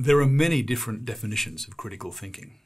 There are many different definitions of critical thinking.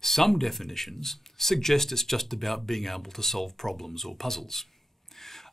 Some definitions suggest it's just about being able to solve problems or puzzles.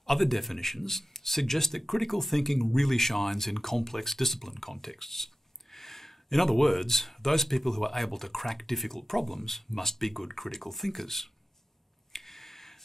Other definitions suggest that critical thinking really shines in complex discipline contexts. In other words, those people who are able to crack difficult problems must be good critical thinkers.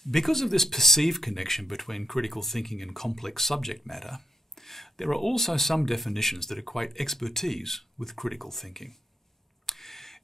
Because of this perceived connection between critical thinking and complex subject matter, there are also some definitions that equate expertise with critical thinking.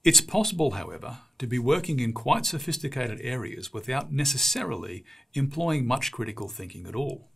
It's possible, however, to be working in quite sophisticated areas without necessarily employing much critical thinking at all.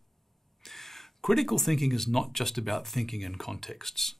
Critical thinking is not just about thinking in contexts.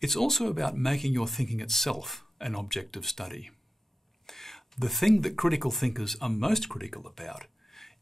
It's also about making your thinking itself an object of study. The thing that critical thinkers are most critical about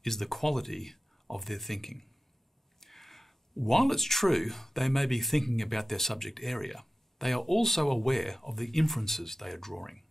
is the quality of their thinking. While it's true they may be thinking about their subject area, they are also aware of the inferences they are drawing,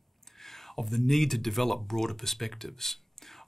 of the need to develop broader perspectives,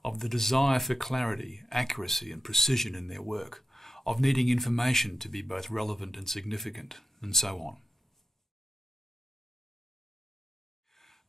of the desire for clarity, accuracy, and precision in their work, of needing information to be both relevant and significant, and so on.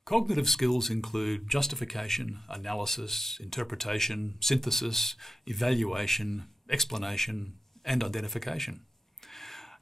Cognitive skills include justification, analysis, interpretation, synthesis, evaluation, explanation, and identification.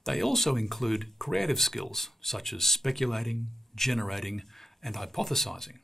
They also include creative skills such as speculating, generating, and hypothesizing.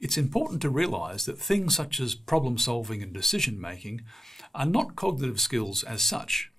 It's important to realize that things such as problem solving and decision making are not cognitive skills as such.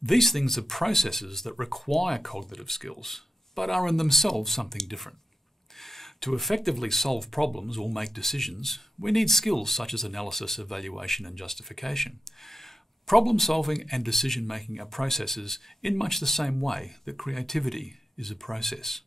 These things are processes that require cognitive skills, but are in themselves something different. To effectively solve problems or make decisions, we need skills such as analysis, evaluation, and justification. Problem solving and decision making are processes in much the same way that creativity is a process.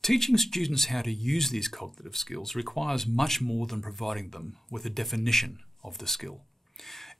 Teaching students how to use these cognitive skills requires much more than providing them with a definition of the skill.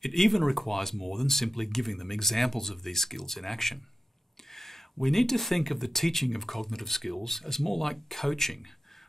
It even requires more than simply giving them examples of these skills in action. We need to think of the teaching of cognitive skills as more like coaching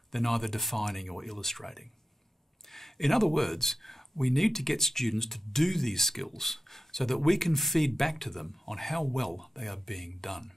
than either defining or illustrating. In other words, we need to get students to do these skills so that we can feed back to them on how well they are being done.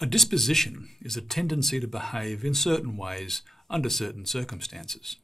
A disposition is a tendency to behave in certain ways under certain circumstances.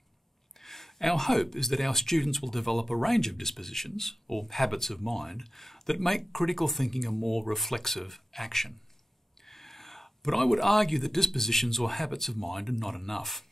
Our hope is that our students will develop a range of dispositions, or habits of mind, that make critical thinking a more reflexive action. But I would argue that dispositions or habits of mind are not enough.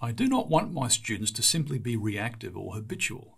I do not want my students to simply be reactive or habitual.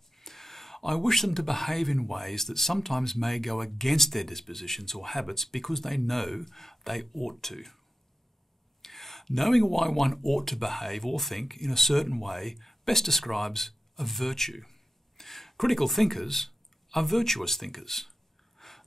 I wish them to behave in ways that sometimes may go against their dispositions or habits because they know they ought to. Knowing why one ought to behave or think in a certain way best describes a virtue. Critical thinkers are virtuous thinkers.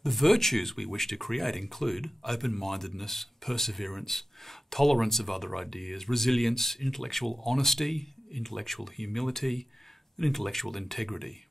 The virtues we wish to create include open mindedness, perseverance, tolerance of other ideas, resilience, intellectual honesty, intellectual humility, and intellectual integrity.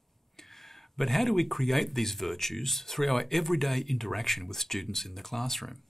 But how do we create these virtues through our everyday interaction with students in the classroom?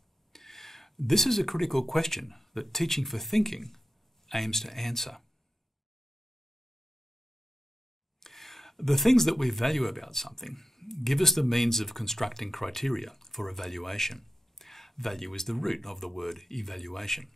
This is a critical question that Teaching for Thinking aims to answer. The things that we value about something give us the means of constructing criteria for evaluation. Value is the root of the word evaluation.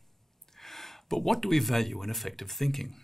But what do we value in effective thinking?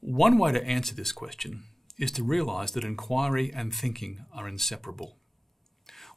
One way to answer this question is to realize that inquiry and thinking are inseparable.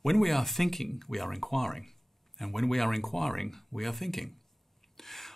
When we are thinking, we are inquiring, and when we are inquiring, we are thinking.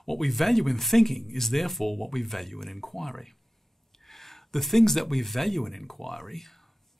What we value in thinking is therefore what we value in inquiry. The things that we value in inquiry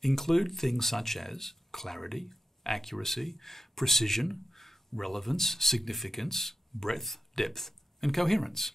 include things such as clarity, accuracy, precision, relevance, significance, breadth, depth, and coherence.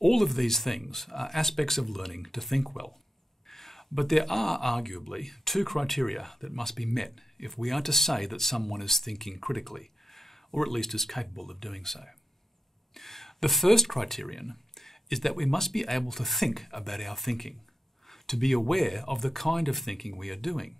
All of these things are aspects of learning to think well. But there are arguably two criteria that must be met if we are to say that someone is thinking critically, or at least is capable of doing so. The first criterion is that we must be able to think about our thinking, to be aware of the kind of thinking we are doing.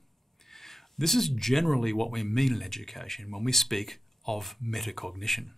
This is generally what we mean in education when we speak of metacognition.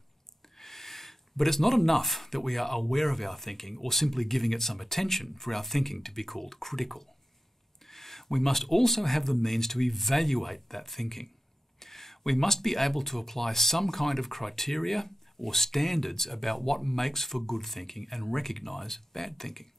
But it's not enough that we are aware of our thinking or simply giving it some attention for our thinking to be called critical. we must also have the means to evaluate that thinking. We must be able to apply some kind of criteria or standards about what makes for good thinking and recognise bad thinking.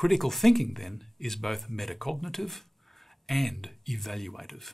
Critical thinking, then, is both metacognitive and evaluative.